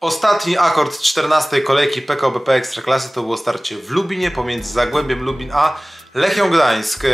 Ostatni akord 14 kolejki PKO BP Ekstraklasy to było starcie w Lubinie pomiędzy Zagłębiem Lubin a Lechią Gdańsk. E,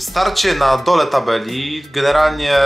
Starcie na dole tabeli. Generalnie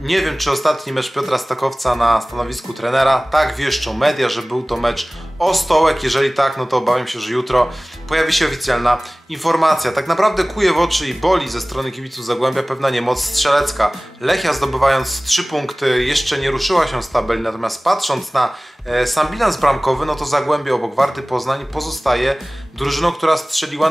nie wiem, czy ostatni mecz Piotra Stakowca na stanowisku trenera. Tak wieszczą media, że był to mecz o stołek. Jeżeli tak, no to obawiam się, że jutro pojawi się oficjalna informacja. Tak naprawdę kuje w oczy i boli ze strony kibiców Zagłębia pewna niemoc strzelecka. Lechia zdobywając 3 punkty jeszcze nie ruszyła się z tabeli, natomiast patrząc na e, sam bilans bramkowy, no to Zagłębie obok Warty Poznań pozostaje drużyną, która strzeliła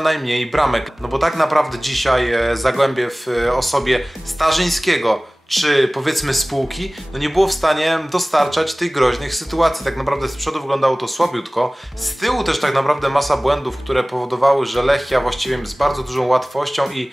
najmniej bramek. No bo tak naprawdę dzisiaj e, Zagłębie w e, osobie Starzyńskiego czy powiedzmy spółki, no nie było w stanie dostarczać tych groźnych sytuacji. Tak naprawdę z przodu wyglądało to słabiutko. Z tyłu też tak naprawdę masa błędów, które powodowały, że Lechia właściwie z bardzo dużą łatwością i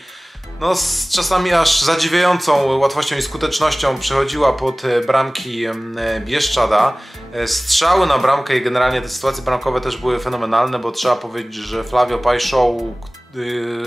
no, z czasami aż zadziwiającą łatwością i skutecznością przechodziła pod e, bramki e, Bieszczada. E, strzały na bramkę i generalnie te sytuacje bramkowe też były fenomenalne, bo trzeba powiedzieć, że Flavio Pajszoł,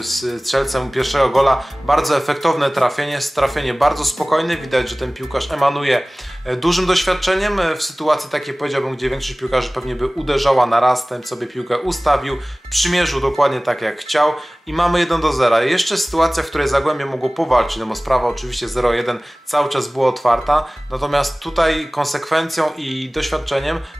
z strzelcem pierwszego gola. Bardzo efektowne trafienie, trafienie bardzo spokojne. Widać, że ten piłkarz emanuje e, dużym doświadczeniem. E, w sytuacji takiej powiedziałbym, gdzie większość piłkarzy pewnie by uderzała na raz, ten sobie piłkę ustawił, przymierzył dokładnie tak jak chciał i mamy 1 do 0. Jeszcze sytuacja, w której Zagłębie mogło powalczyć, no bo sprawa oczywiście 0-1 cały czas była otwarta, natomiast tutaj konsekwencją i doświadczeniem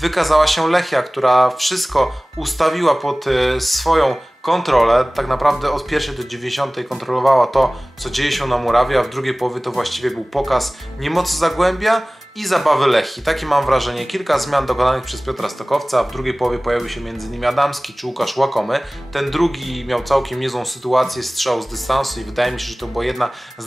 wykazała się Lechia, która wszystko ustawiła pod e, swoją kontrolę. Tak naprawdę od pierwszej do 90 kontrolowała to, co dzieje się na murawie, a w drugiej połowie to właściwie był pokaz niemocy Zagłębia i zabawy Lechi. Takie mam wrażenie. Kilka zmian dokonanych przez Piotra Stokowca. W drugiej połowie pojawił się m.in. Adamski czy Łukasz Łakomy. Ten drugi miał całkiem niezłą sytuację strzału z dystansu i wydaje mi się, że to była jedna z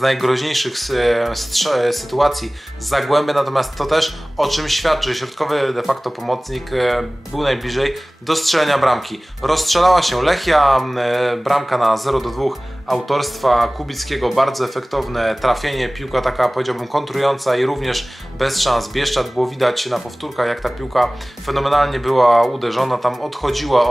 najgroźniejszych e, sytuacji z Zagłębia. Natomiast to też o czym świadczy. Środkowy de facto pomocnik e, był najbliżej do strzelenia bramki. Rozstrzelała się Lechia, e, bramka na 0 do 2 autorstwa Kubickiego, bardzo efektowne trafienie, piłka taka powiedziałbym kontrująca i również bez szans. Bieszczad, było widać na powtórkach jak ta piłka fenomenalnie była uderzona, tam odchodziła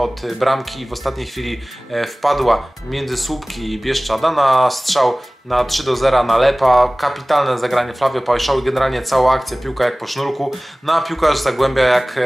od bramki i w ostatniej chwili e, wpadła między słupki Bieszczada na strzał na 3 do 0 na Lepa, kapitalne zagranie Flavio Pajszał i generalnie cała akcja, piłka jak po sznurku, no a piłkarz Zagłębia jak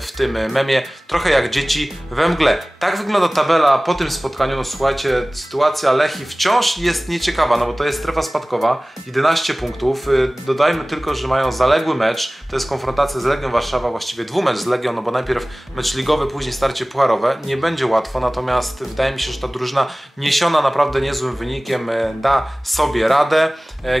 w tym memie, trochę jak dzieci we mgle. Tak wygląda tabela po tym spotkaniu, no słuchajcie, sytuacja Lechi wciąż jest nieciekawa, no bo to jest strefa spadkowa, 11 punktów, y, dodajmy tylko, że mają zaległy mecz, to jest konfrontacja z Legią Warszawa, właściwie dwumecz z Legią, no bo najpierw mecz ligowy, później starcie pucharowe, nie będzie łatwo, natomiast wydaje mi się, że ta drużyna niesiona naprawdę niezłym wynikiem e, da sobie radę. E,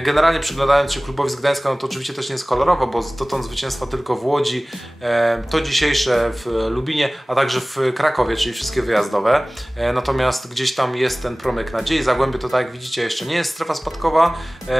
generalnie przyglądając się klubowi z Gdańska, no to oczywiście też nie jest kolorowo, bo dotąd zwycięstwa tylko w Łodzi, to dzisiejsze w Lubinie, a także w Krakowie, czyli wszystkie wyjazdowe. Natomiast gdzieś tam jest ten promyk nadziei. Zagłębie to tak jak widzicie jeszcze nie jest strefa spadkowa.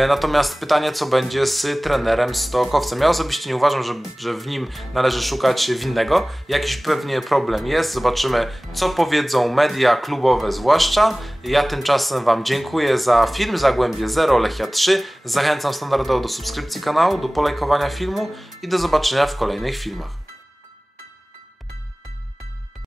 Natomiast pytanie, co będzie z trenerem Stokowcem. Ja osobiście nie uważam, że, że w nim należy szukać winnego. Jakiś pewnie problem jest. Zobaczymy, co powiedzą media klubowe zwłaszcza. Ja tymczasem Wam dziękuję za film. Zagłębie 0, Lechia 3. Zachęcam standardowo do subskrypcji kanału, do polajkowania filmu i do zobaczenia w kolejnych filmach.